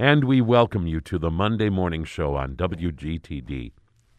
And we welcome you to the Monday Morning Show on WGTD.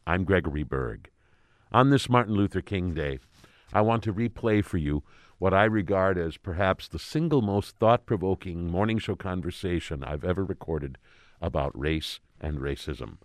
I'm Gregory Berg. On this Martin Luther King Day, I want to replay for you what I regard as perhaps the single most thought provoking morning show conversation I've ever recorded about race and racism.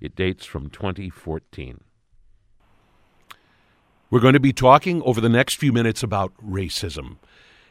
It dates from 2014. We're going to be talking over the next few minutes about racism.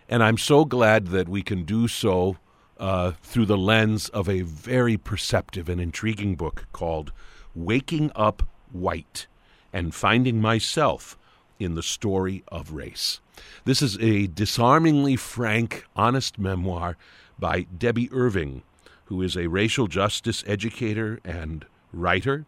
And I'm so glad that we can do so uh, through the lens of a very perceptive and intriguing book called Waking Up White and Finding Myself in the Story of Race. This is a disarmingly frank, honest memoir by Debby Irving, who is a racial justice educator and writer.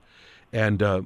And uh,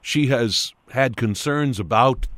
she has had concerns about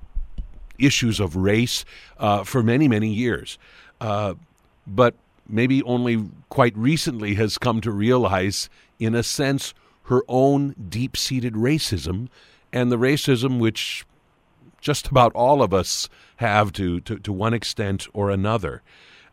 issues of race uh, for many, many years. Uh, but maybe only quite recently has come to realize, in a sense, her own deep seated racism and the racism which just about all of us have to, to, to one extent or another.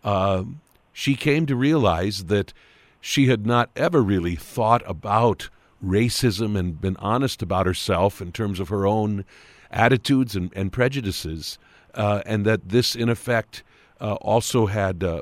Uh, she came to realize that she had not ever really thought about racism and been honest about herself in terms of her own attitudes and, and prejudices, uh, and that this, in effect, uh, also had uh,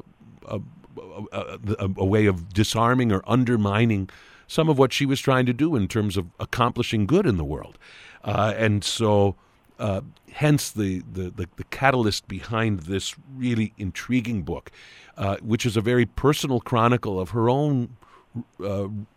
a, a, way of disarming or undermining some of what she was trying to do in terms of accomplishing good in the world. Uh, and so, uh, hence the, the, the, the, catalyst behind this really intriguing book, uh, which is a very personal chronicle of her own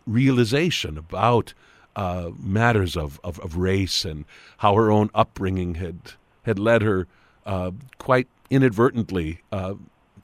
realization about uh, matters of, of, of, race and how her own upbringing had had led her uh, quite inadvertently uh,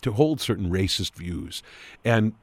to hold certain racist views, and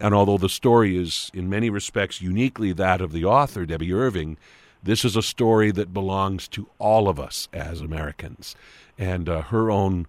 and although the story is in many respects uniquely that of the author Debby Irving, this is a story that belongs to all of us as Americans, and uh, her own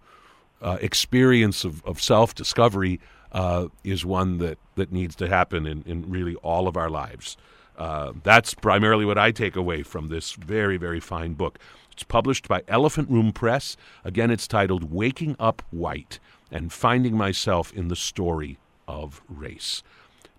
uh, experience of, of self discovery uh, is one that, that needs to happen in, in really all of our lives. Uh, that's primarily what I take away from this very, very fine book. It's published by Elephant Room Press. Again, it's titled Waking Up White and Finding Myself in the Story of Race.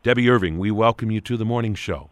Debby Irving, we welcome you to the morning show.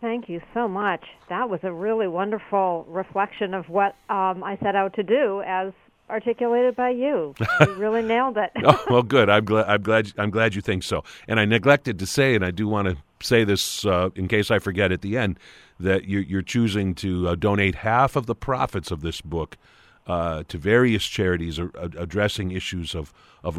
Thank you so much. That was a really wonderful reflection of what um, I set out to do as articulated by you. You really nailed it. oh, well, good. I'm glad. I'm glad. I'm glad you think so. And I neglected to say, and I do want to say this uh, in case I forget at the end, that you're, you're choosing to uh, donate half of the profits of this book uh, to various charities addressing issues of of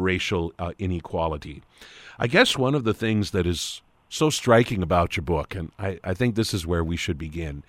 racial uh, inequality. I guess one of the things that is so striking about your book, and I, I think this is where we should begin,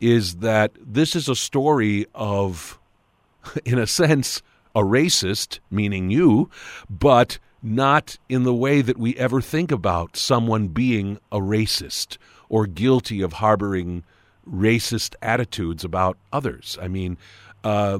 is that this is a story of in a sense, a racist, meaning you, but not in the way that we ever think about someone being a racist or guilty of harboring racist attitudes about others. I mean, uh,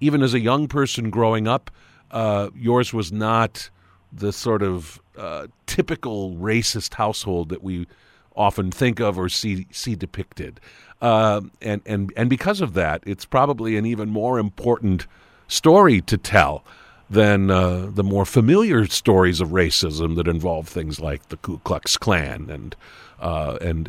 even as a young person growing up, uh, yours was not the sort of uh, typical racist household that we often think of or see see depicted. Uh, and and and because of that, it's probably an even more important story to tell than uh, the more familiar stories of racism that involve things like the Ku Klux Klan and uh, and,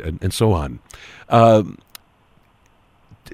and, and so on. Um,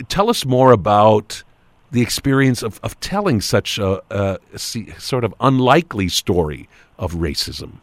tell us more about the experience of, of telling such a, a, sort of unlikely story of racism.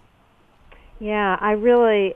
Yeah, I really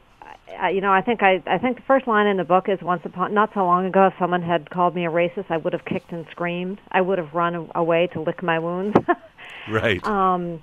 you know, I think I I think the first line in the book is once upon not so long ago, if someone had called me a racist, I would have kicked and screamed. I would have run away to lick my wounds. right. Um,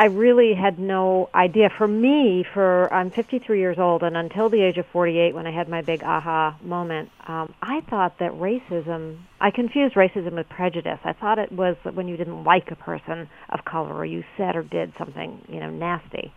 I really had no idea. For me, for I'm 53 years old, and until the age of 48, when I had my big aha moment, um, I thought that racism. I confused racism with prejudice. I thought it was when you didn't like a person of color, or you said or did something, you know, nasty.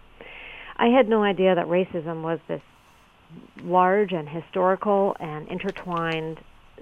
I had no idea that racism was this large and historical and intertwined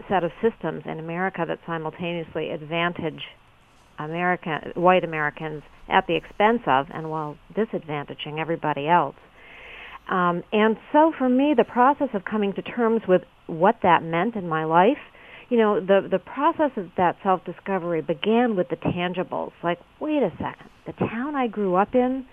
set of systems in America that simultaneously advantage American white Americans at the expense of and while disadvantaging everybody else. Um, and so for me, the process of coming to terms with what that meant in my life, you know, the the process of that self discovery began with the tangibles. Like, wait a second, the town I grew up in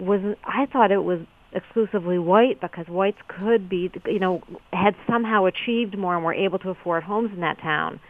was I thought it was exclusively white because whites could be, you know, had somehow achieved more and were able to afford homes in that town.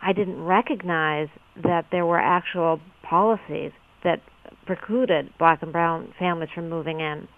I didn't recognize that there were actual policies that precluded black and brown families from moving in.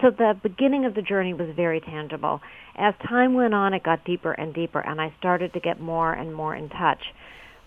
So the beginning of the journey was very tangible. As time went on, it got deeper and deeper, and I started to get more and more in touch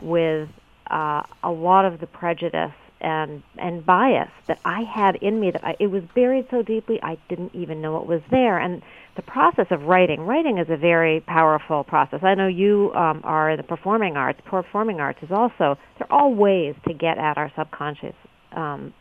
with uh, a lot of the prejudice and and bias that I had in me that I, it was buried so deeply I didn't even know it was there. And the process of writing, writing is a very powerful process. I know you um, are in the performing arts. Performing arts is also they're all ways to get at our subconscious. Um,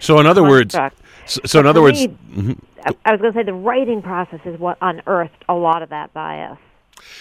so in other words, so, so in other words, me, mm-hmm. I, I was going to say the writing process is what unearthed a lot of that bias.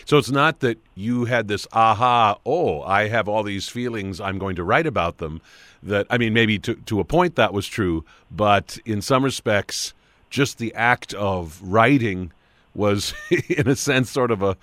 So it's not that you had this aha, oh, I have all these feelings, I'm going to write about them. That, I mean, maybe to, to a point that was true, but in some respects, just the act of writing was, in a sense, sort of a,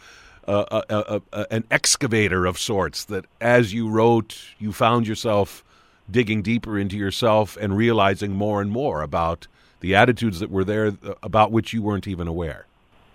a, a, a, an excavator of sorts. That as you wrote, you found yourself digging deeper into yourself and realizing more and more about the attitudes that were there uh, about which you weren't even aware.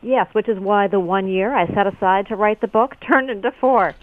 Yes, which is why the one year I set aside to write the book turned into four.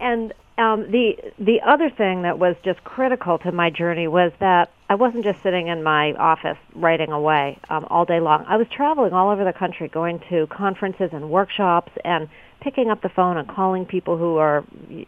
And um, the the other thing that was just critical to my journey was that I wasn't just sitting in my office writing away um, all day long. I was traveling all over the country, going to conferences and workshops, and picking up the phone and calling people who are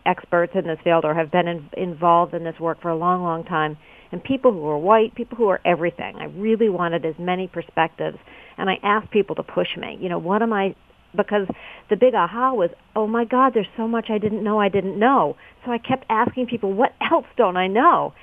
experts in this field or have been in, involved in this work for a long, long time, and people who are white, people who are everything. I really wanted as many perspectives and I asked people to push me. You know, what am I? Because the big aha was, oh my God, there's so much I didn't know I didn't know. So I kept asking people, what else don't I know?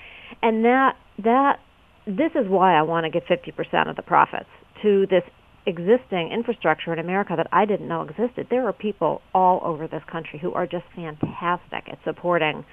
And that that this is why I want to get 50% of the profits to this existing infrastructure in America that I didn't know existed. There are people all over this country who are just fantastic at supporting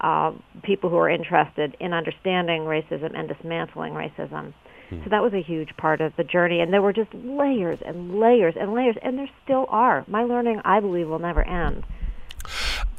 uh, people who are interested in understanding racism and dismantling racism. Hmm. So that was a huge part of the journey. And there were just layers and layers and layers, and there still are. My learning, I believe, will never end.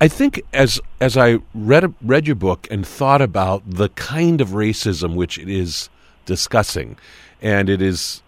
I think as as I read read your book and thought about the kind of racism which it is discussing, and it is,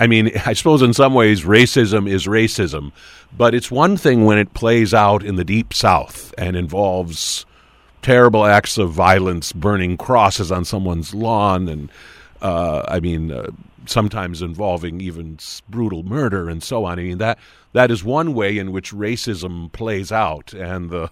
I mean, I suppose in some ways racism is racism, but it's one thing when it plays out in the deep South and involves terrible acts of violence, burning crosses on someone's lawn, and uh, I mean, uh, sometimes involving even brutal murder and so on. I mean that that is one way in which racism plays out, and the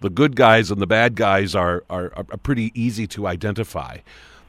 the good guys and the bad guys are are, are pretty easy to identify.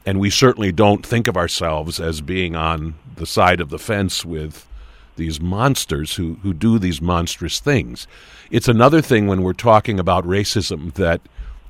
And we certainly don't think of ourselves as being on the side of the fence with these monsters who, who do these monstrous things. It's another thing when we're talking about racism that,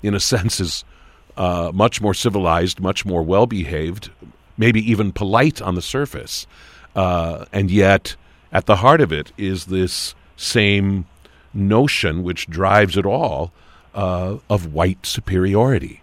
in a sense, is uh, much more civilized, much more well behaved, maybe even polite on the surface. Uh, and yet, at the heart of it is this same notion which drives it all uh, of white superiority.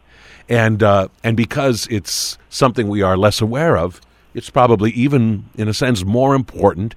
And, uh, and because it's something we are less aware of, it's probably even, in a sense, more important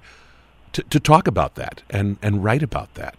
to, to talk about that and, and write about that.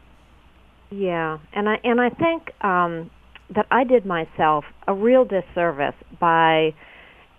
Yeah, and I and I think um, that I did myself a real disservice by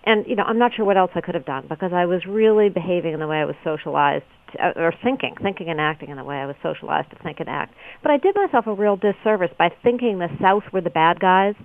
and you know i'm not sure what else i could have done because i was really behaving in the way i was socialized to, uh, or thinking thinking and acting in the way i was socialized to think and act. But i did myself a real disservice by thinking the south were the bad guys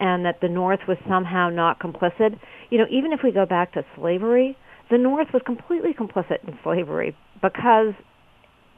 and that the north was somehow not complicit. You know even if we go back to slavery the north was completely complicit in slavery because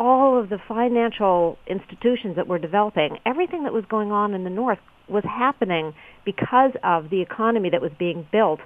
all of the financial institutions that were developing everything that was going on in the north was happening because of the economy that was being built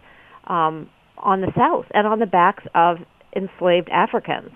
um, on the South and on the backs of enslaved Africans.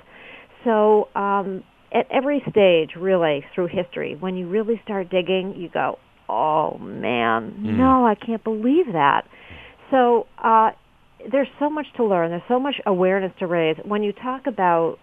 So um, at every stage, really, through history, when you really start digging, you go, oh man, mm. no, I can't believe that. So uh, there's so much to learn. There's so much awareness to raise. When you talk about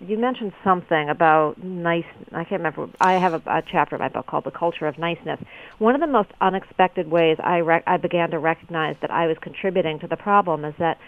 you mentioned something about nice. I can't remember. I have a, a chapter in my book called "The Culture of Niceness." One of the most unexpected ways I rec- I began to recognize that I was contributing to the problem is that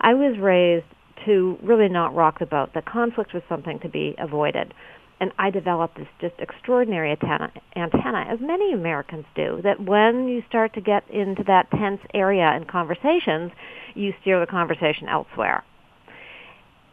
I was raised to really not rock the boat. That conflict was something to be avoided, and I developed this just extraordinary antenna, antenna, as many Americans do. That when you start to get into that tense area in conversations, you steer the conversation elsewhere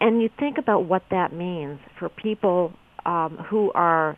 and you think about what that means for people um, who are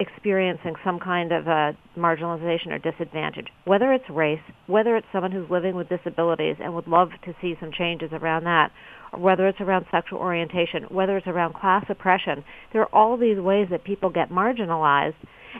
experiencing some kind of a marginalization or disadvantage, whether it's race, whether it's someone who's living with disabilities and would love to see some changes around that, or whether it's around sexual orientation, whether it's around class oppression. There are all these ways that people get marginalized,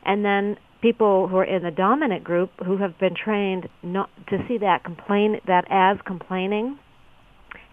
and then people who are in the dominant group who have been trained not to see that complain that as complaining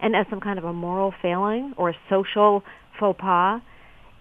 and as some kind of a moral failing or a social faux pas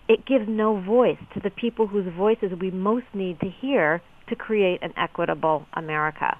it gives no voice to the people whose voices we most need to hear to create an equitable America.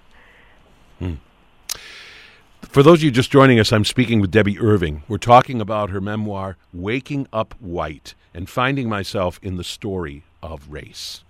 Hmm. For those of you just joining us, I'm speaking with Debby Irving. We're talking about her memoir, Waking Up White, and finding myself in the story of race.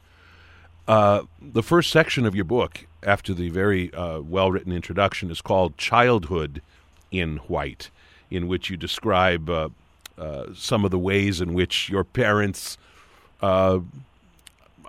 Uh, the first section of your book, after the very uh, well written introduction, is called Childhood in White, in which you describe uh, uh, some of the ways in which your parents, uh,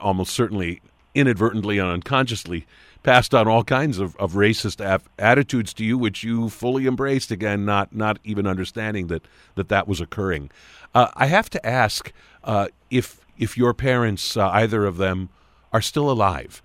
almost certainly inadvertently and unconsciously, passed on all kinds of, of racist af- attitudes to you, which you fully embraced. Again, not not even understanding that that that was occurring. Uh, I have to ask uh, if if your parents, uh, either of them, are still alive,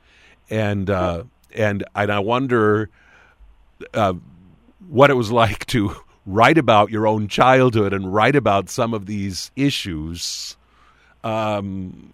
and and and I wonder what it was like to write about your own childhood and write about some of these issues, um,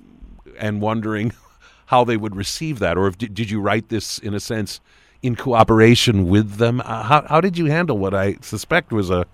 and wondering how they would receive that, or if did, you write this in a sense in cooperation with them? Uh, how how did you handle what I suspect was a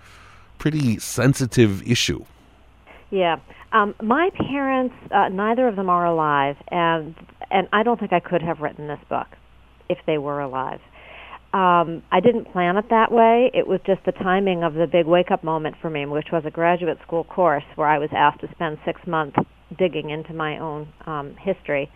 pretty sensitive issue? Yeah. Um, my parents, uh, neither of them are alive, and and I don't think I could have written this book if they were alive um, I didn't plan it that way. It was just the timing of the big wake up moment for me, which was a graduate school course where I was asked to spend six months digging into my own um, history.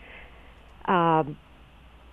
Um,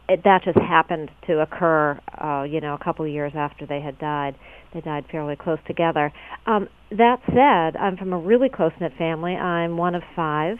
it, that just happened to occur, uh, you know, a couple of years after they had died. They died fairly close together. Um, that said, I'm from a really close knit family. I'm one of five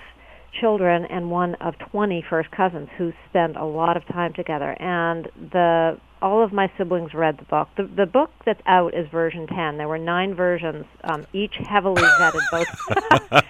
children and one of 20 first cousins who spend a lot of time together. And the all of my siblings read the book. The, the book that's out is version 10. There were nine versions, um, each heavily vetted. Both,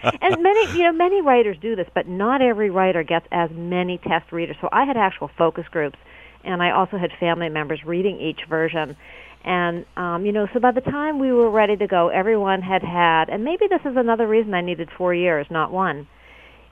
and many, you know, many writers do this, but not every writer gets as many test readers. So I had actual focus groups, and I also had family members reading each version. And um, you know, so by the time we were ready to go, everyone had had, and maybe this is another reason I needed four years, not one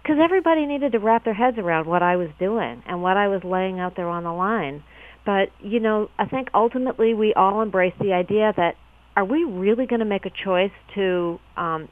because everybody needed to wrap their heads around what I was doing and what I was laying out there on the line. But, you know, I think ultimately we all embrace the idea that are we really going to make a choice to um,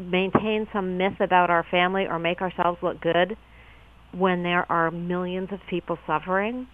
maintain some myth about our family or make ourselves look good when there are millions of people suffering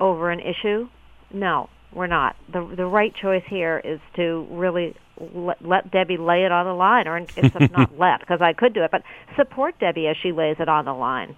over an issue? No, we're not. The the right choice here is to really let, let Debby lay it on the line, or if not let, because I could do it, but support Debby as she lays it on the line.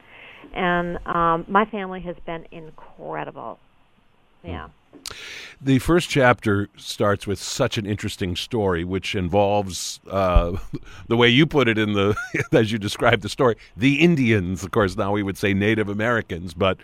And um, my family has been incredible. Yeah. The first chapter starts with such an interesting story, which involves uh, the way you put it in the as you described the story, the Indians. Of course, now we would say Native Americans, but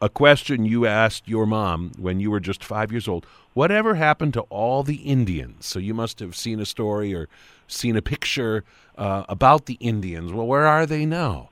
a question you asked your mom when you were just five years old: Whatever happened to all the Indians? So you must have seen a story or seen a picture uh, about the Indians. Well, where are they now?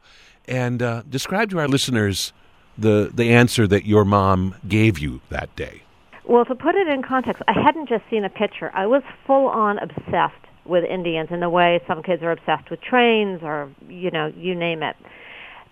And uh, describe to our listeners the the answer that your mom gave you that day? Well, to put it in context, I hadn't just seen a picture. I was full on obsessed with Indians in the way some kids are obsessed with trains or you know, you name it.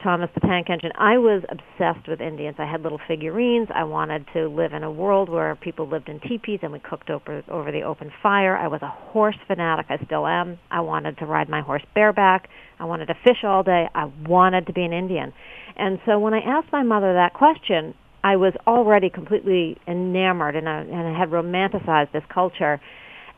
Thomas the Tank Engine. I was obsessed with Indians. I had little figurines. I wanted to live in a world where people lived in teepees and we cooked over over the open fire. I was a horse fanatic. I still am. I wanted to ride my horse bareback. I wanted to fish all day. I wanted to be an Indian. And so when I asked my mother that question, I was already completely enamored and I, and I had romanticized this culture.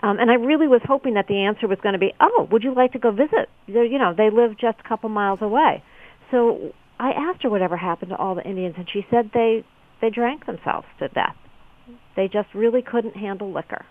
Um, and I really was hoping that the answer was going to be, "Oh, would you like to go visit?" You know, they live just a couple miles away. So I asked her whatever happened to all the Indians, and she said they they drank themselves to death. They just really couldn't handle liquor.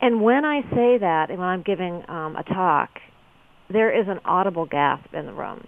And when I say that, and when I'm giving um, a talk, there is an audible gasp in the room.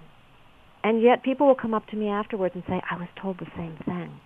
And yet people will come up to me afterwards and say, I was told the same thing.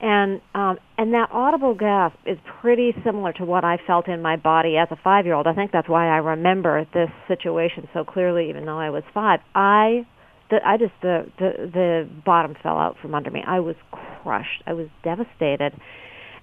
And um, and that audible gasp is pretty similar to what I felt in my body as a five year old. I think that's why I remember this situation so clearly, even though I was five. I the, I just the, the the bottom fell out from under me. I was crushed. I was devastated,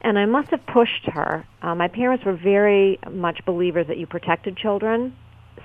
and I must have pushed her. Uh, my parents were very much believers that you protected children.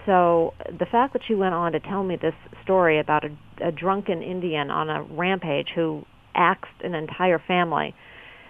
So the fact that she went on to tell me this story about a, a drunken Indian on a rampage who axed an entire family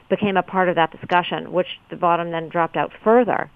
became a part of that discussion, which the bottom then dropped out further.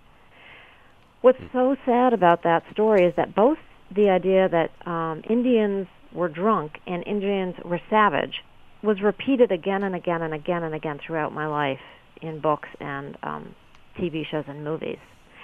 What's so sad about that story is that both the idea that um, Indians were drunk and Indians were savage was repeated again and again and again and again throughout my life in books and um, TV shows and movies.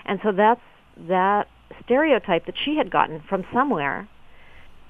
And so that's that stereotype that she had gotten from somewhere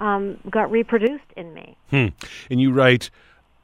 um, got reproduced in me. Hmm. And you write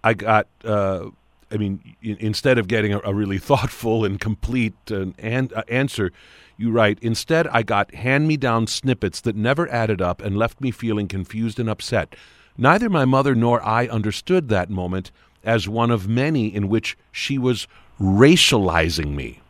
I got. Uh, I mean, instead of getting a, a really thoughtful and complete uh, uh, answer, you write, instead, I got hand me down snippets that never added up and left me feeling confused and upset. Neither my mother nor I understood that moment as one of many in which she was racializing me.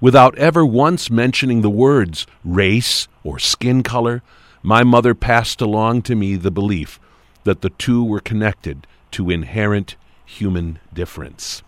Without ever once mentioning the words race or skin color, my mother passed along to me the belief that the two were connected to inherent human difference.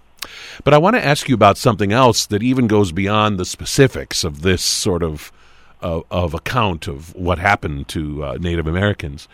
But I want to ask you about something else that even goes beyond the specifics of this sort of of account of what happened to uh, Native Americans.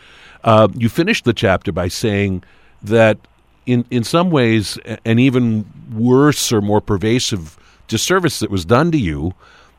Uh, you finished the chapter by saying that in in some ways, an even worse or more pervasive disservice that was done to you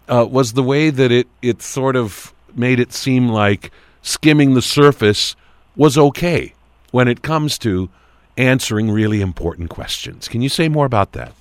uh, was the way that it it sort of made it seem like skimming the surface was okay when it comes to answering really important questions. Can you say more about that?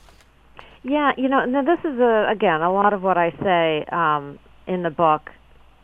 Yeah, you know, now this is a, again a lot of what I say um, in the book.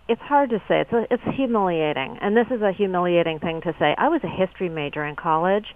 It's hard to say. It's a, it's humiliating, and this is a humiliating thing to say. I was a history major in college,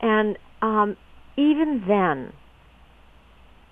and um, even then,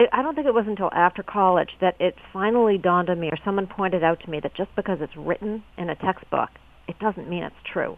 it, I don't think it was until after college that it finally dawned on me, or someone pointed out to me that just because it's written in a textbook, it doesn't mean it's true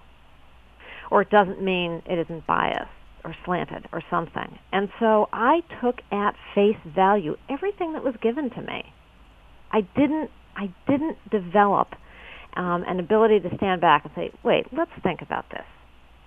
or it doesn't mean it isn't biased or slanted or something. And so I took at face value everything that was given to me. I didn't I didn't develop um, an ability to stand back and say, "Wait, let's think about this.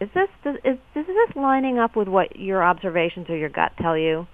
Is this is, is this lining up with what your observations or your gut tell you?"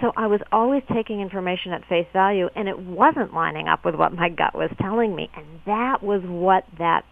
So I was always taking information at face value, and it wasn't lining up with what my gut was telling me, and that was what that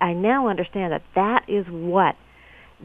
I now understand that that is what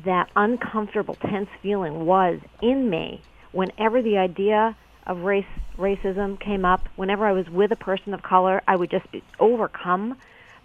that uncomfortable, tense feeling was in me whenever the idea of race racism came up. Whenever I was with a person of color, I would just be overcome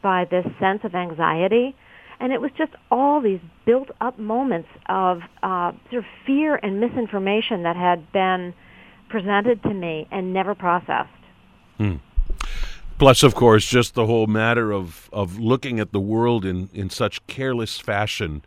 by this sense of anxiety. And it was just all these built up moments of uh, sort of fear and misinformation that had been presented to me and never processed. Hmm. Plus, of course, just the whole matter of, of looking at the world in, in such careless fashion.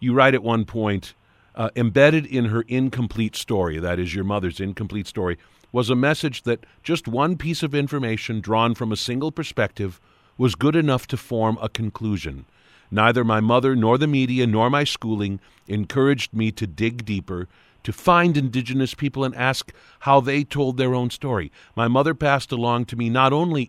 You write at one point, uh, embedded in her incomplete story, that is, your mother's incomplete story, was a message that just one piece of information drawn from a single perspective was good enough to form a conclusion. Neither my mother nor the media nor my schooling encouraged me to dig deeper, to find Indigenous people and ask how they told their own story. My mother passed along to me not only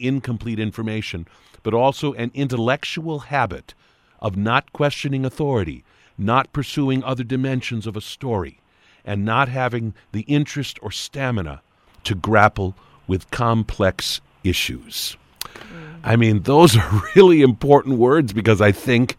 incomplete information, but also an intellectual habit of not questioning authority, not pursuing other dimensions of a story, and not having the interest or stamina to grapple with complex issues. Mm. I mean, those are really important words because I think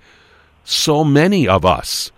so many of us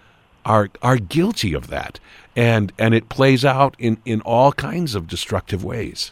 are are guilty of that and and it plays out in in all kinds of destructive ways.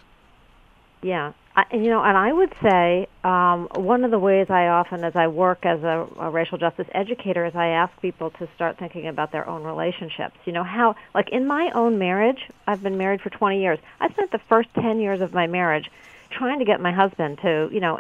Yeah, I, you know, and I would say um, one of the ways I often, as I work as a, a racial justice educator, is I ask people to start thinking about their own relationships. You know, how, like in my own marriage, I've been married for 20 years. I spent the first 10 years of my marriage trying to get my husband to, you know,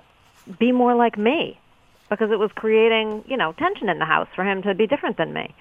be more like me because it was creating, you know, tension in the house for him to be different than me.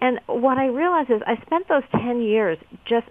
And what I realized is I spent those 10 years just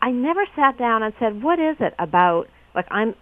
I never sat down and said, "What is it about like I'm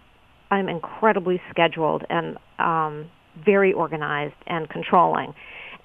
I'm incredibly scheduled and um very organized and controlling."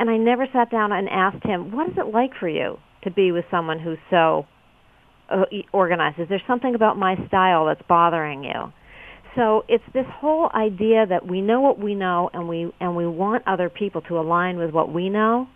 And I never sat down and asked him, "What is it like for you to be with someone who's so uh, organized? Is there something about my style that's bothering you? So it's this whole idea that we know what we know and we and we want other people to align with what we know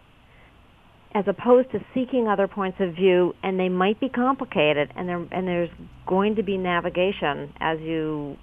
as opposed to seeking other points of view and they might be complicated and there and there's going to be navigation as you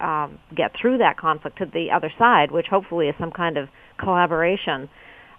um, get through that conflict to the other side, which hopefully is some kind of collaboration.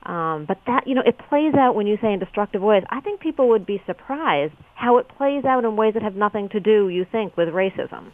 Um, but that you know, it plays out when you say in destructive ways. I think people would be surprised how it plays out in ways that have nothing to do, you think, with racism.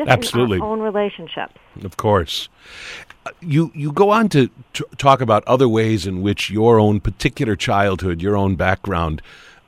Just Absolutely. in our own relationships. Of course. You you go on to t- talk about other ways in which your own particular childhood, your own background,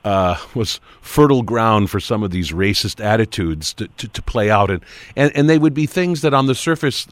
uh, was fertile ground for some of these racist attitudes to, to, to, play out, and, and and they would be things that on the surface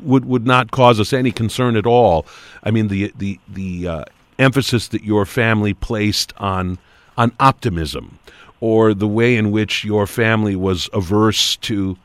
would would not cause us any concern at all. I mean, the the the uh, emphasis that your family placed on on optimism, or the way in which your family was averse to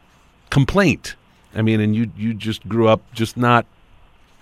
complaint. I mean, and you you just grew up just not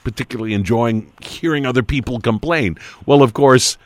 particularly enjoying hearing other people complain. Well, of course,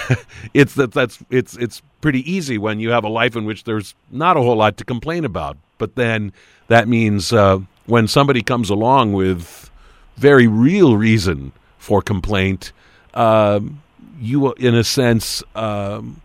it's that that's it's it's pretty easy when you have a life in which there's not a whole lot to complain about. But then that means uh, when somebody comes along with very real reason for complaint, um, you, in a sense, um,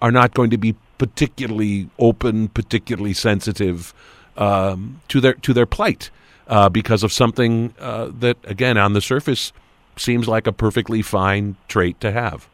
are not going to be particularly open, particularly sensitive um, to their to their plight uh, because of something uh, that, again, on the surface, seems like a perfectly fine trait to have.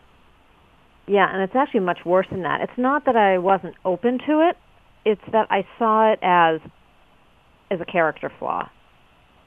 Yeah, and it's actually much worse than that. It's not that I wasn't open to it; it's that I saw it as as a character flaw,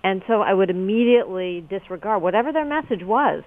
and so I would immediately disregard whatever their message was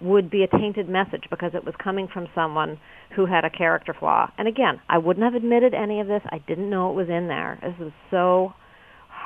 would be a tainted message because it was coming from someone who had a character flaw. And again, I wouldn't have admitted any of this. I didn't know it was in there. This was so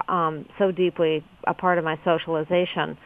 um, so deeply a part of my socialization.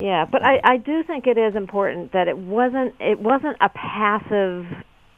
Yeah, but I, I do think it is important that it wasn't it wasn't a passive.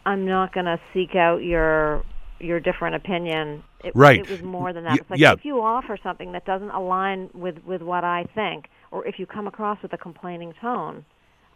I'm not going to seek out your your different opinion. It, right. It was more than that. It's like yeah. if you offer something that doesn't align with with what I think, or if you come across with a complaining tone,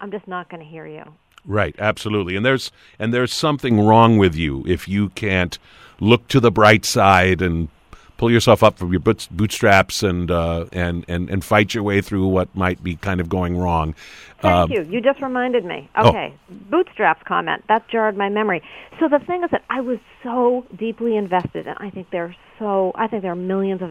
I'm just not going to hear you. Right, absolutely. And there's and there's something wrong with you if you can't look to the bright side and pull yourself up from your bootstraps and uh, and and and fight your way through what might be kind of going wrong. Thank uh, you. You just reminded me. Oh. Okay, oh. bootstraps comment that jarred my memory. So the thing is that I was so deeply invested, and I think there are so I think there are millions of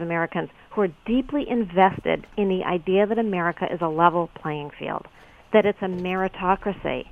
Americans who are deeply invested in the idea that America is a level playing field, that it's a meritocracy,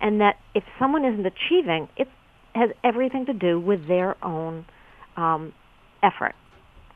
and that if someone isn't achieving, it has everything to do with their own um, effort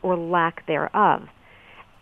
or lack thereof.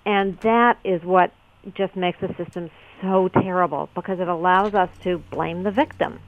And that is what just makes the system so terrible because it allows us to blame the victim.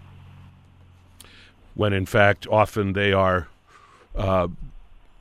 When in fact, often they are uh,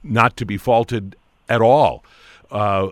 not to be faulted at all. Uh,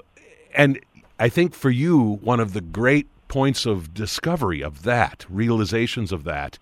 and I think for you, one of the great points of discovery of that, realizations of that,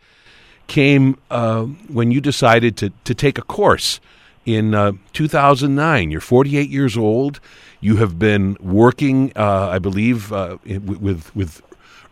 came uh, when you decided to, to take a course in uh, 2009. You're 48 years old. You have been working, uh, I believe, uh, with with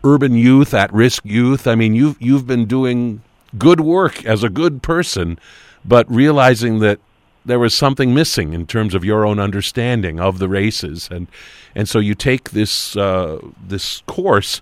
urban youth, at risk youth. I mean, you've you've been doing good work as a good person, but realizing that there was something missing in terms of your own understanding of the races, and and so you take this uh, this course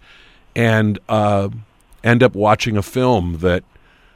and uh, end up watching a film that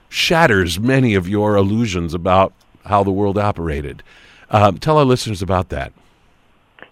shatters many of your illusions about how the world operated. Um, tell our listeners about that.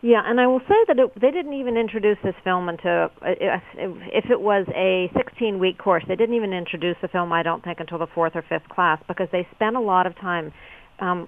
Yeah, and I will say that it, they didn't even introduce this film until uh, if it was a 16-week course, they didn't even introduce the film. I don't think until the fourth or fifth class because they spent a lot of time um,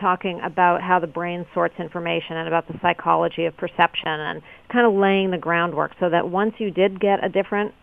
talking about how the brain sorts information and about the psychology of perception and kind of laying the groundwork so that once you did get a different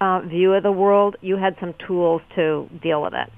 uh, view of the world, you had some tools to deal with it.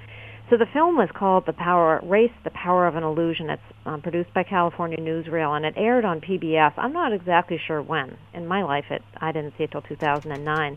So the film was called The Power Race, The Power of an Illusion. It's um, produced by California Newsreel, and it aired on PBS. I'm not exactly sure when. In my life, it I didn't see it till 2009.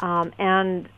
Um, and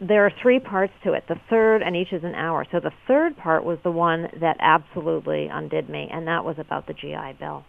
there are three parts to it. The third, and each is an hour. So the third part was the one that absolutely undid me, and that was about the GI Bill.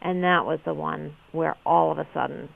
And that was the one where all of a sudden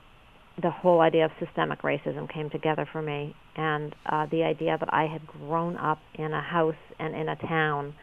the whole idea of systemic racism came together for me, and uh, the idea that I had grown up in a house and in a town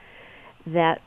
that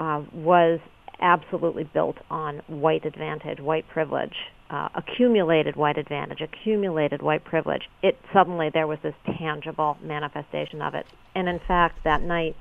uh, was absolutely built on white advantage, white privilege, uh, accumulated white advantage, accumulated white privilege. It suddenly there was this tangible manifestation of it. And in fact, that night,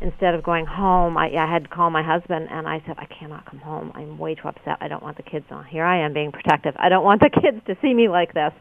instead of going home, I, I had to call my husband and I said, I cannot come home. I'm way too upset. I don't want the kids on. Here I am being protective. I don't want the kids to see me like this.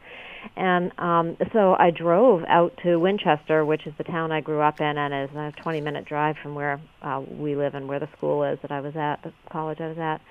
And um, so I drove out to Winchester, which is the town I grew up in, and is a 20 minute drive from where uh, we live and where the school is that I was at, the college I was at.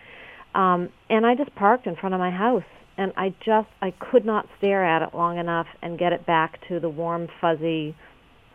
Um, and I just parked in front of my house, and I just I could not stare at it long enough and get it back to the warm, fuzzy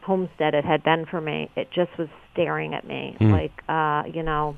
homestead it had been for me. It just was staring at me mm. like uh, you know,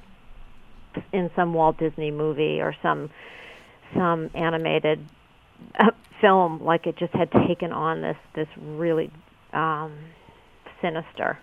in some Walt Disney movie or some some animated film like it just had taken on this this really um, sinister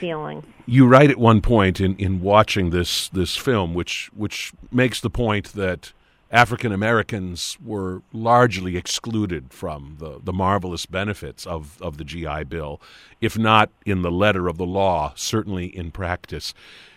feeling. You write at one point in, in watching this this film, which which makes the point that African Americans were largely excluded from the, the marvelous benefits of, of the GI Bill, if not in the letter of the law, certainly in practice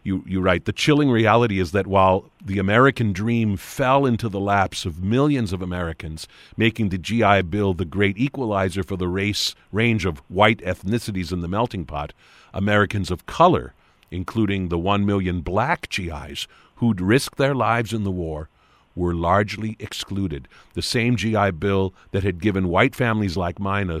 you, you write the chilling reality is that while the American dream fell into the laps of millions of Americans, making the GI Bill the great equalizer for the race range of white ethnicities in the melting pot, Americans of color, including the one million black GIs who'd risked their lives in the war, were largely excluded. The same GI Bill that had given white families like mine a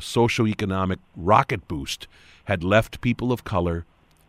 socio-economic rocket boost had left people of color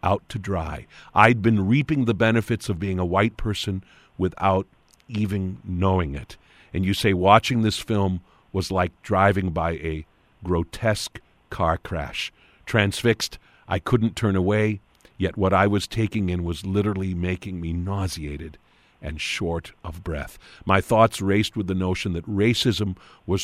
out to dry. I'd been reaping the benefits of being a white person without even knowing it. And you say watching this film was like driving by a grotesque car crash. Transfixed, I couldn't turn away, yet what I was taking in was literally making me nauseated and short of breath. My thoughts raced with the notion that racism was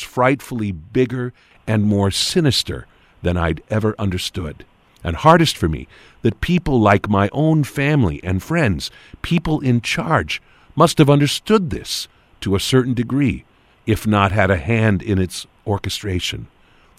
frightfully bigger and more sinister than I'd ever understood and hardest for me that people like my own family and friends, people in charge, must have understood this to a certain degree, if not had a hand in its orchestration.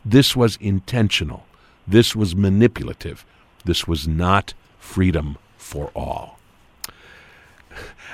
This was intentional. This was manipulative. This was not freedom for all.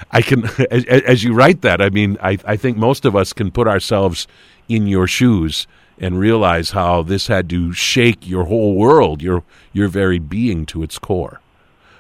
I can, as, as you write that, I mean, I, I think most of us can put ourselves in your shoes and realize how this had to shake your whole world, your your very being to its core.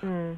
Mm.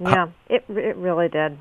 Yeah, it it really did.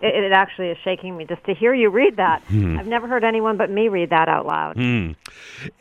It, it, actually is shaking me just to hear you read that. Hmm. I've never heard anyone but me read that out loud. Hmm.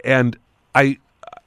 And I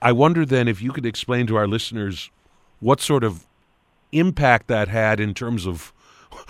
I wonder then if you could explain to our listeners what sort of impact that had in terms of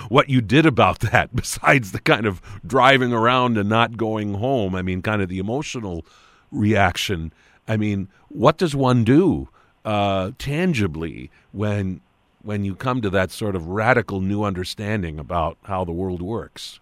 what you did about that besides the kind of driving around and not going home. I mean, kind of the emotional reaction. I mean, what does one do uh, tangibly when when you come to that sort of radical new understanding about how the world works?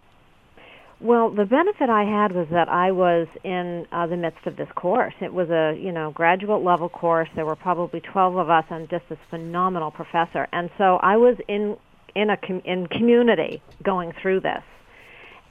Well, the benefit I had was that I was in uh, the midst of this course. It was a you know graduate level course. There were probably twelve of us, and just this phenomenal professor. And so I was in in a com- in community going through this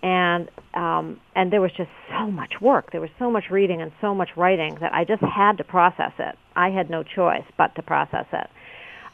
and um, and there was just so much work. There was so much reading and so much writing that I just had to process it. I had no choice but to process it.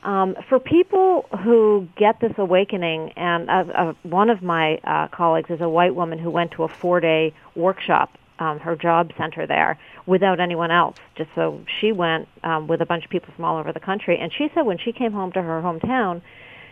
Um, for people who get this awakening, and uh, uh, one of my uh, colleagues is a white woman who went to a four-day workshop, um, her job center there, without anyone else. Just so she went um, with a bunch of people from all over the country, and she said when she came home to her hometown,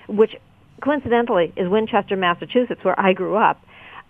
which coincidentally is Winchester, Massachusetts, where I grew up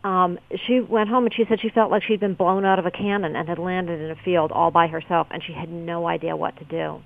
um, she went home and she said she felt like she'd been blown out of a cannon and had landed in a field all by herself, and she had no idea what to do.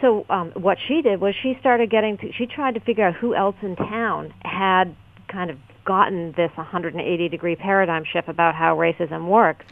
So um, what she did was she started getting to, she tried to figure out who else in town had kind of gotten this 180 degree paradigm shift about how racism works.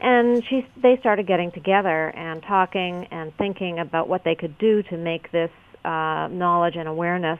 And she, they started getting together and talking and thinking about what they could do to make this uh, knowledge and awareness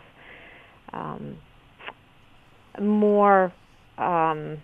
um, more um,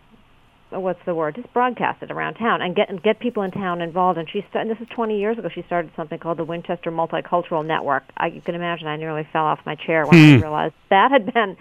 what's the word? Just broadcast it around town and get and get people in town involved. And she st- and this is 20 years ago. She started something called the Winchester Multicultural Network. I, you can imagine I nearly fell off my chair when I hmm. realized that had been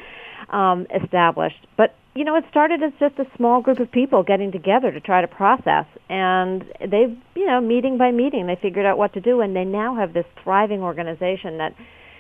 um, established. But you know, it started as just a small group of people getting together to try to process, and they, you know, meeting by meeting, they figured out what to do, and they now have this thriving organization that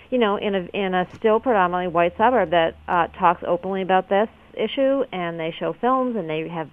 you know, in a in a still predominantly white suburb that uh, talks openly about this issue, and they show films, and they have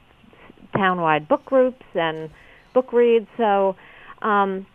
townwide book groups and book reads. So. Um,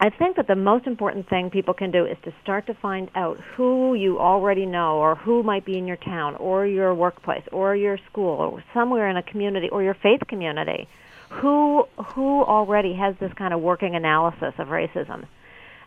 I think that the most important thing people can do is to start to find out who you already know or who might be in your town or your workplace or your school or somewhere in a community or your faith community who who already has this kind of working analysis of racism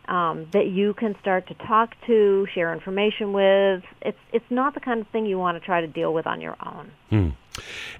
um, that you can start to talk to, share information with. It's it's not the kind of thing you want to try to deal with on your own. Hmm.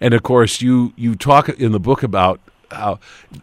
And of course, you you talk in the book about how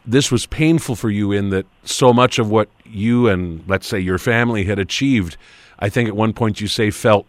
this was painful for you in that so much of what you and let's say your family had achieved, I think at one point you say felt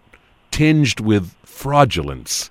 tinged with fraudulence.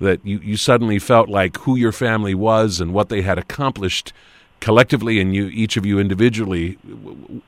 That you, you suddenly felt like who your family was and what they had accomplished collectively and you each of you individually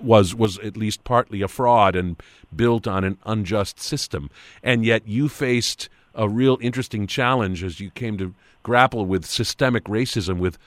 was was at least partly a fraud and built on an unjust system and yet you faced a real interesting challenge as you came to grapple with systemic racism with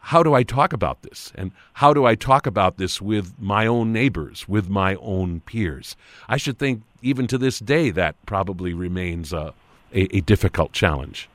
how do I talk about this? And how do I talk about this with my own neighbors, with my own peers? I should think, even to this day, that probably remains a, a, a difficult challenge.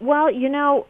Well, you know,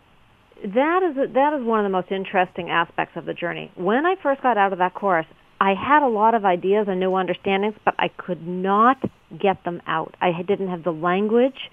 that is a, that is one of the most interesting aspects of the journey. When I first got out of that course, I had a lot of ideas and new understandings, but I could not get them out. I didn't have the language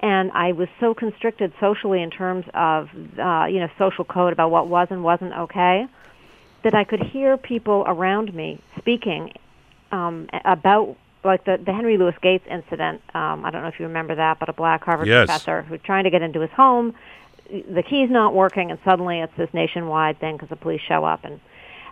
and I was so constricted socially in terms of uh, you know social code about what was and wasn't okay that I could hear people around me speaking um, about like the the Henry Louis Gates incident. Um, I don't know if you remember that, but a black Harvard yes. professor was trying to get into his home, the key's not working, and suddenly it's this nationwide thing because the police show up. And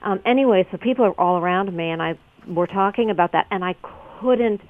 um, anyway, so people are all around me, and I were talking about that, and I couldn't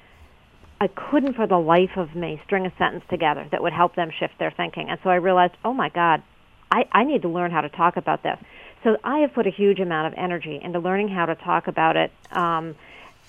I couldn't for the life of me string a sentence together that would help them shift their thinking. And so I realized, oh my God, I, I need to learn how to talk about this. So I have put a huge amount of energy into learning how to talk about it, um,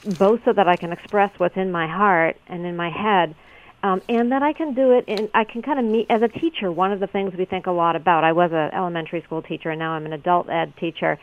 both so that I can express what's in my heart and in my head, um, and that I can do it. And I can kind of meet as a teacher. One of the things we think a lot about. I was an elementary school teacher, and now I'm an adult ed teacher.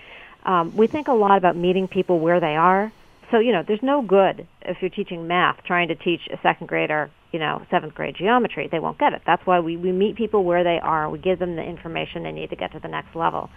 Um, we think a lot about meeting people where they are so, you know, there's no good if you're teaching math trying to teach a second grader, you know, seventh grade geometry. They won't get it. That's why we, we meet people where they are. We give them the information they need to get to the next level.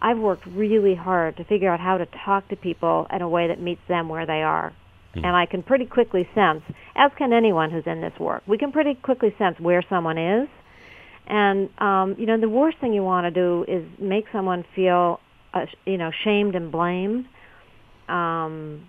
I've worked really hard to figure out how to talk to people in a way that meets them where they are. Mm-hmm. And I can pretty quickly sense, as can anyone who's in this work, we can pretty quickly sense where someone is. And, um, you know, the worst thing you want to do is make someone feel, uh, you know, shamed and blamed. Um,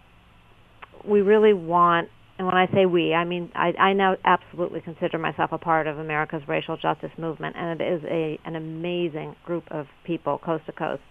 we really want, and when I say we, I mean I, I now absolutely consider myself a part of America's racial justice movement, and it is a an amazing group of people, coast to coast,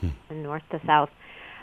hmm. and north to south.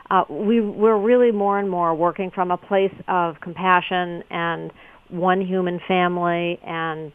Uh, we we're really more and more working from a place of compassion and one human family and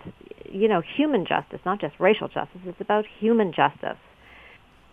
you know human justice, not just racial justice. It's about human justice.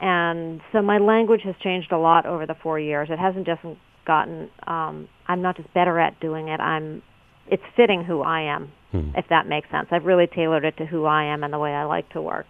And so my language has changed a lot over the four years. It hasn't just gotten um I'm not just better at doing it. I'm it's fitting who I am, hmm. if that makes sense. I've really tailored it to who I am and the way I like to work.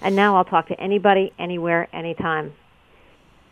And now I'll talk to anybody, anywhere, anytime.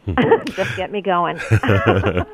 Just get me going.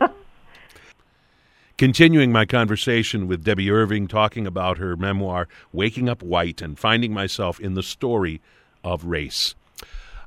Continuing my conversation with Debby Irving, talking about her memoir, Waking Up White, and finding myself in the story of race.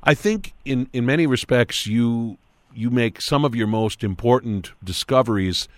I think, in, in many respects, you you make some of your most important discoveries,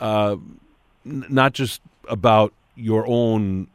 uh, n- not just about your own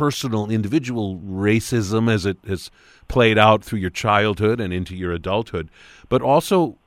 personal, individual racism as it has played out through your childhood and into your adulthood, but also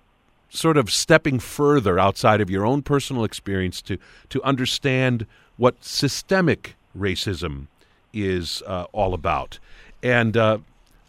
sort of stepping further outside of your own personal experience to to understand what systemic racism is uh, all about. And uh,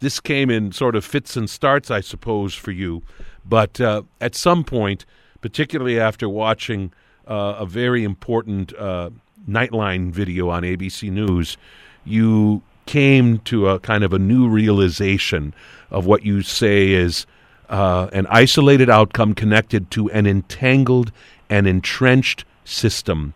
this came in sort of fits and starts, I suppose, for you. But uh, at some point, particularly after watching uh, a very important uh, Nightline video on ABC News, you came to a kind of a new realization of what you say is uh, an isolated outcome connected to an entangled and entrenched system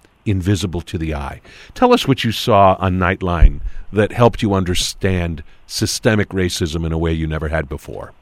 invisible to the eye. Tell us what you saw on Nightline that helped you understand systemic racism in a way you never had before.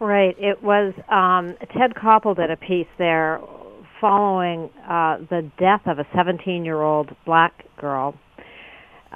Right. It was um, Ted Koppel did a piece there following uh, the death of a 17 year old black girl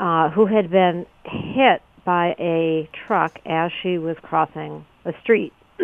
uh, who had been hit by a truck as she was crossing the street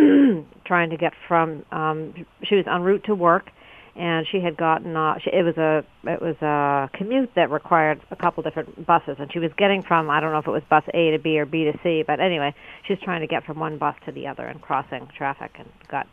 trying to get from um she was en route to work and she had gotten uh she, it was a it was a commute that required a couple different buses and she was getting from I don't know if it was bus A to B or B to C but anyway she was trying to get from one bus to the other and crossing traffic and got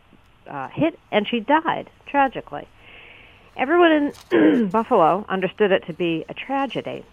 uh hit and she died tragically. Everyone in Buffalo understood it to be a tragedy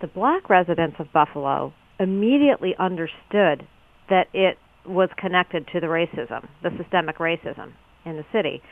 the black residents of Buffalo immediately understood that it was connected to the racism, the systemic racism in the city.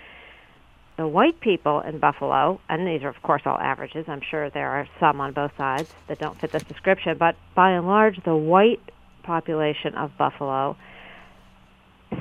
The white people in Buffalo, and these are of course all averages, I'm sure there are some on both sides that don't fit this description, but by and large, the white population of Buffalo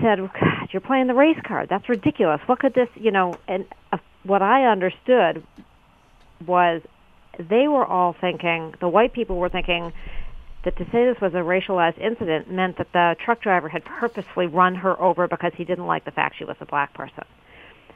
said, God, you're playing the race card. That's ridiculous. What could this, you know, and uh, what I understood was they were all thinking, the white people were thinking, that to say this was a racialized incident meant that the truck driver had purposely run her over because he didn't like the fact she was a black person.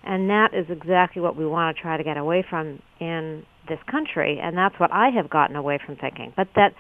And that is exactly what we want to try to get away from in this country, and that's what I have gotten away from thinking. But that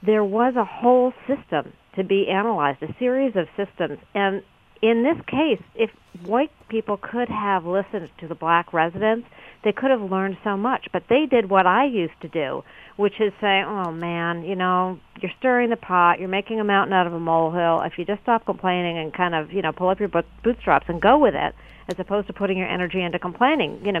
there was a whole system to be analyzed, a series of systems. And in this case, if white people could have listened to the black residents, they could have learned so much. But they did what I used to do, which is say, oh man, you know, you're stirring the pot, you're making a mountain out of a molehill. If you just stop complaining and kind of, you know, pull up your bootstraps and go with it, as opposed to putting your energy into complaining, you know,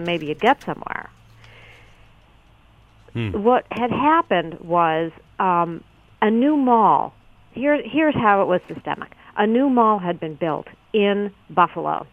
maybe you get somewhere. Hmm. What had happened was um, a new mall. Here, here's how it was systemic. A new mall had been built in Buffalo,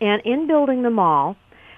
and in building the mall,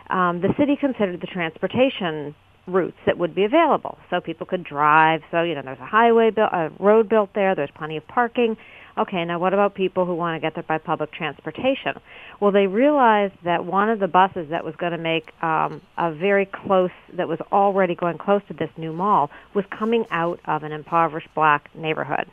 um, the city considered the transportation routes that would be available. So people could drive. So, you know, there's a highway built, a road built there. There's plenty of parking. Okay, now what about people who want to get there by public transportation? Well, they realized that one of the buses that was going to make um, a very close, that was already going close to this new mall, was coming out of an impoverished black neighborhood.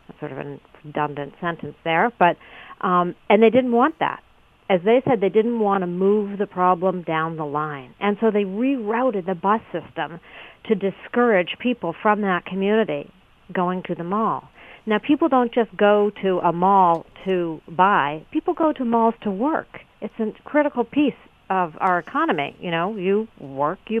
Sort of a redundant sentence there, but um, and they didn't want that as they said, they didn't want to move the problem down the line. And so they rerouted the bus system to discourage people from that community going to the mall. Now, people don't just go to a mall to buy. People go to malls to work. It's a critical piece of our economy. You know, you work, you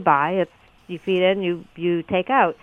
buy, it's you feed in, you you take out.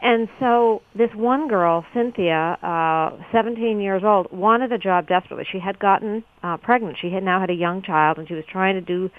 And so this one girl, Cynthia, uh, 17 years old, wanted a job desperately. She had gotten uh, pregnant. She had now had a young child, and she was trying to do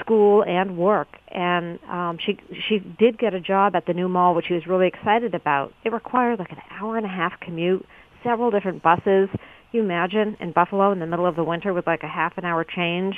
school and work. And um, she she did get a job at the new mall, which she was really excited about. It required like an hour and a half commute, several different buses. You imagine in Buffalo in the middle of the winter with like a half an hour change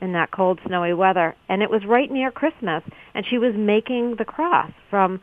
in that cold, snowy weather. And it was right near Christmas, and she was making the cross from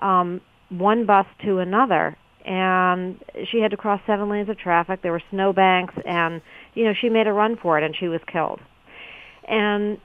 um, one bus to another. And she had to cross seven lanes of traffic. There were snowbanks and you know she made a run for it and she was killed. And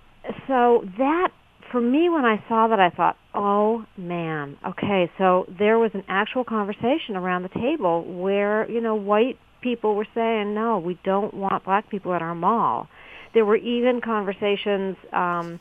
so that for me when i saw that i thought oh man okay so there was an actual conversation around the table where you know white people were saying no we don't want black people at our mall. There were even conversations um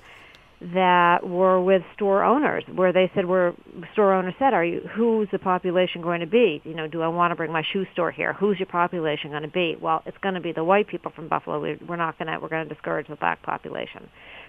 that were with store owners where they said where store owners said are you who's the population going to be? You know do i want to bring my shoe store here? Who's your population going to be? Well it's going to be the white people from buffalo. We're not going to we're going to discourage the black population.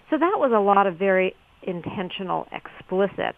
So that was a lot of very intentional explicit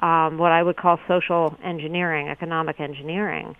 um, what i would call social engineering economic engineering.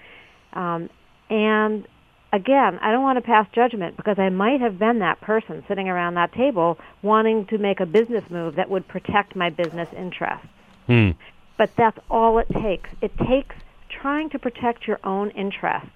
Um, and again, I don't want to pass judgment because I might have been that person sitting around that table wanting to make a business move that would protect my business interests. Hmm. But that's all it takes. It takes trying to protect your own interests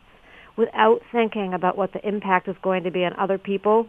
without thinking about what the impact is going to be on other people.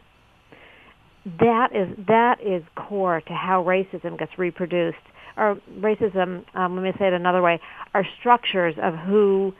That is that is core to how racism gets reproduced. Or racism, um, let me say it another way, are structures of who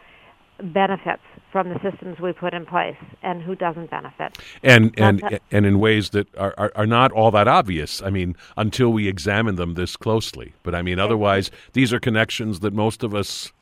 benefits from the systems we put in place and who doesn't benefit. And and and in ways that are, are, are, not all that obvious. I mean, until we examine them this closely. But I mean, otherwise, these are connections that most of us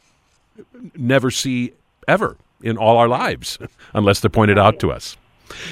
never see ever in all our lives, unless they're pointed out to us.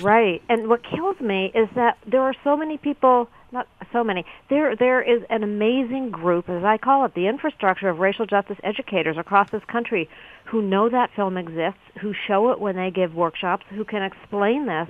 Right. And what kills me is that there are so many people not so many. There there is an amazing group, as I call it, the infrastructure of racial justice educators across this country who know that film exists, who show it when they give workshops, who can explain this.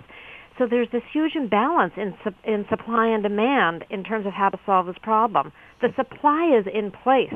So there's this huge imbalance in in supply and demand in terms of how to solve this problem. The supply is in place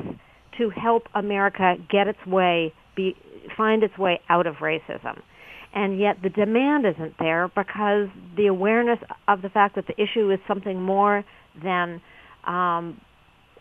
to help America get its way, be, find its way out of racism and yet the demand isn't there because the awareness of the fact that the issue is something more than um,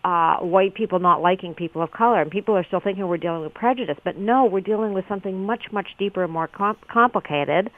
uh, white people not liking people of color, and people are still thinking we're dealing with prejudice, but no, we're dealing with something much, much deeper and more com- complicated,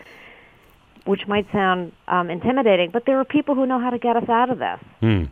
which might sound um, intimidating, but there are people who know how to get us out of this. Hmm.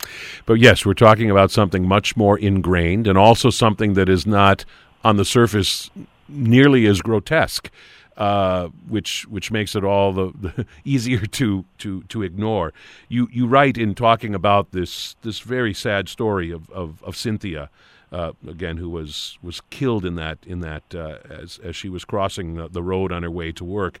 But yes, we're talking about something much more ingrained, and also something that is not on the surface nearly as grotesque uh, which which makes it all the, the, easier to, to, to ignore. You you write in talking about this this very sad story of of, of Cynthia. Uh, again, who was was killed in that in that uh, as as she was crossing the, the road on her way to work.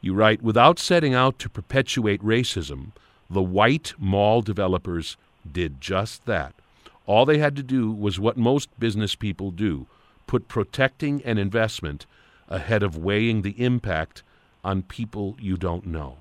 You write, without setting out to perpetuate racism, the white mall developers did just that. All they had to do was what most business people do put protecting an investment ahead of weighing the impact on people you don't know.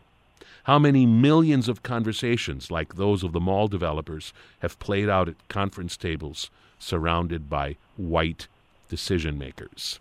How many millions of conversations like those of the mall developers have played out at conference tables surrounded by white decision makers?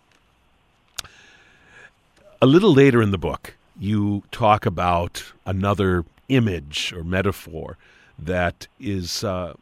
A little later in the book, you talk about another image or metaphor that is uh,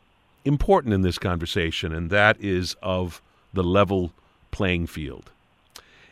important in this conversation, and that is of the level playing field.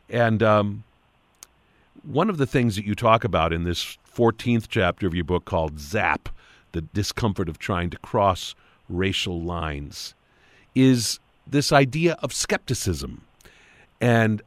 And um, one of the things that you talk about in this 14th chapter of your book called Zap, the discomfort of trying to cross racial lines, is this idea of skepticism and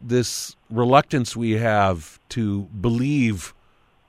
this reluctance we have to believe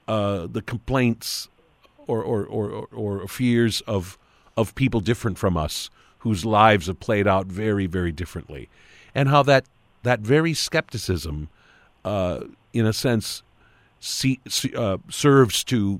uh, the complaints or, or, or, or fears of, of people different from us whose lives have played out very, very differently. And how that that very skepticism, uh, in a sense, see, uh, serves to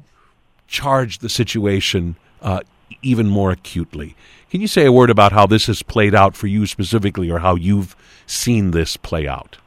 charge the situation uh, even more acutely. Can you say a word about how this has played out for you specifically, or how you've seen this play out?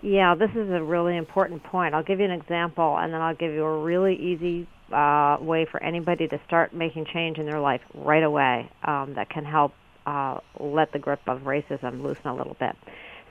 Yeah, this is a really important point. I'll give you an example, and then I'll give you a really easy uh, way for anybody to start making change in their life right away um, that can help uh, let the grip of racism loosen a little bit.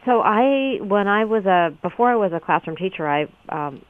So I, when I was a, before I was a classroom teacher, I um,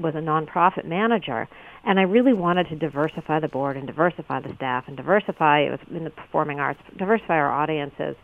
was a nonprofit manager, and I really wanted to diversify the board and diversify the staff and diversify it was in the performing arts, diversify our audiences.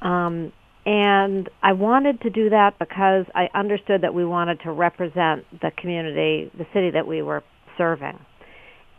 Um, and I wanted to do that because I understood that we wanted to represent the community, the city that we were serving.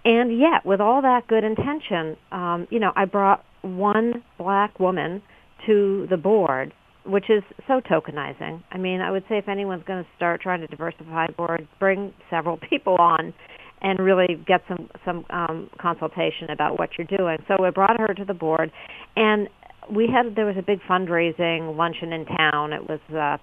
And yet, with all that good intention, um, you know, I brought one black woman to the board which is so tokenizing. I mean, I would say if anyone's going to start trying to diversify boards, bring several people on and really get some some um, consultation about what you're doing. So we brought her to the board, and we had there was a big fundraising luncheon in town. It was uh,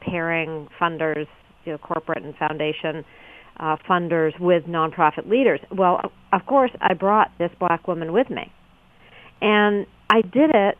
pairing funders, you know, corporate and foundation uh, funders with nonprofit leaders. Well, of course, I brought this black woman with me, and I did it.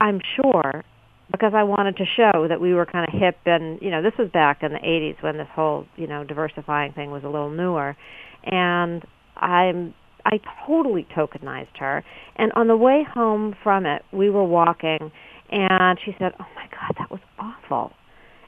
I'm sure because I wanted to show that we were kind of hip and you know this was back in the 80s when this whole you know diversifying thing was a little newer. And I'm I totally tokenized her. And on the way home from it we were walking and she said oh my god that was awful.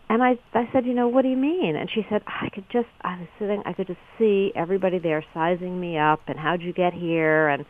And I I said you know what do you mean? And she said I could just I was sitting I could just see everybody there sizing me up and how'd you get here? And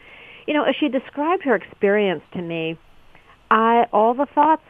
you know as she described her experience to me I all the thoughts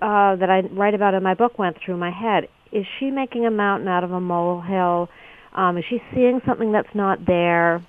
uh, that I write about in my book went through my head. Is she making a mountain out of a molehill? Um, is she seeing something that's not there?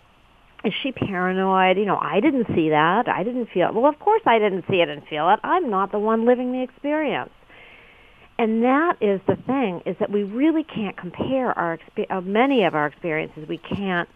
Is she paranoid? You know, I didn't see that. I didn't feel it. Well, of course I didn't see it and feel it. I'm not the one living the experience. And that is the thing, is that we really can't compare our, uh, many of our experiences, we can't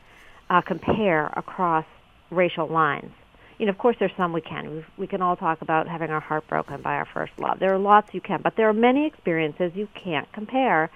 uh, compare across racial lines you know, of course, there's some we can. We, we can all talk about having our heart broken by our first love. There are lots you can, but there are many experiences you can't compare.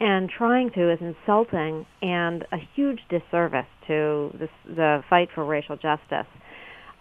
and trying to is insulting and a huge disservice to this, the fight for racial justice.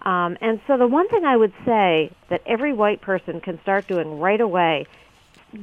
Um, and so the one thing I would say that every white person can start doing right away,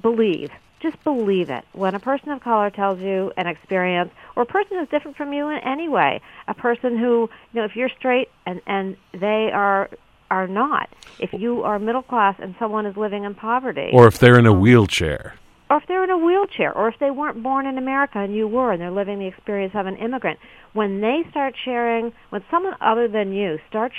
believe. Just believe it. When a person of color tells you an experience, or a person who's different from you in any way, a person who, you know, if you're straight and, and they are are not. If you are middle class and someone is living in poverty, or if they're in a wheelchair, or if they're in a wheelchair, or if they weren't born in America and you were, and they're living the experience of an immigrant, when they start sharing, when someone other than you starts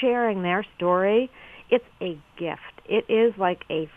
sharing their story, it's a gift. It is like a,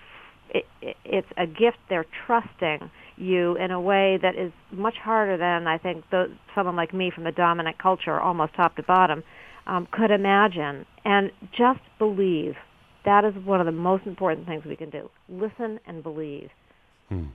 it, it's a gift. They're trusting you in a way that is much harder than I think someone like me from the dominant culture, almost top to bottom, um, could imagine. And just believe. That is one of the most important things we can do. Listen and believe. Hmm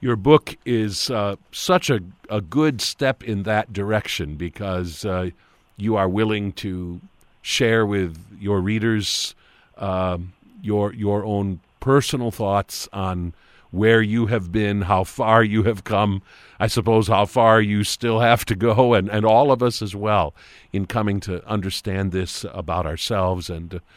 your book is uh, such a, a good step in that direction because uh, you are willing to share with your readers uh, your your own personal thoughts on where you have been, how far you have come, I suppose how far you still have to go, and, and all of us as well in coming to understand this about ourselves and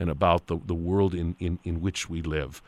and about the, the world in, in, in which we live.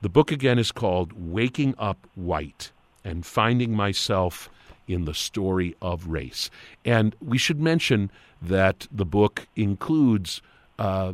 The book again is called Waking Up White and Finding Myself in the Story of Race. And we should mention that the book includes uh,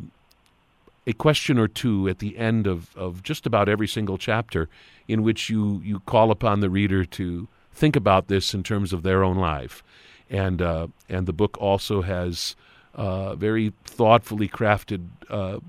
a question or two at the end of, of just about every single chapter in which you, you call upon the reader to think about this in terms of their own life. And, uh, and the book also has uh, very thoughtfully crafted uh,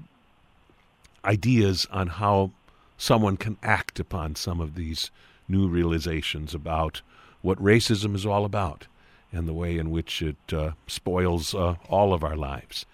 ideas on how someone can act upon some of these new realizations about what racism is all about and the way in which it uh, spoils uh, all of our lives.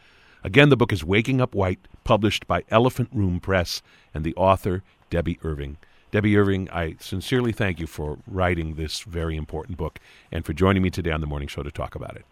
Again, the book is Waking Up White, published by Elephant Room Press, and the author, Debby Irving. Debby Irving, I sincerely thank you for writing this very important book and for joining me today on the morning show to talk about it.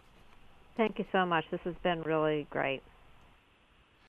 Thank you so much. This has been really great.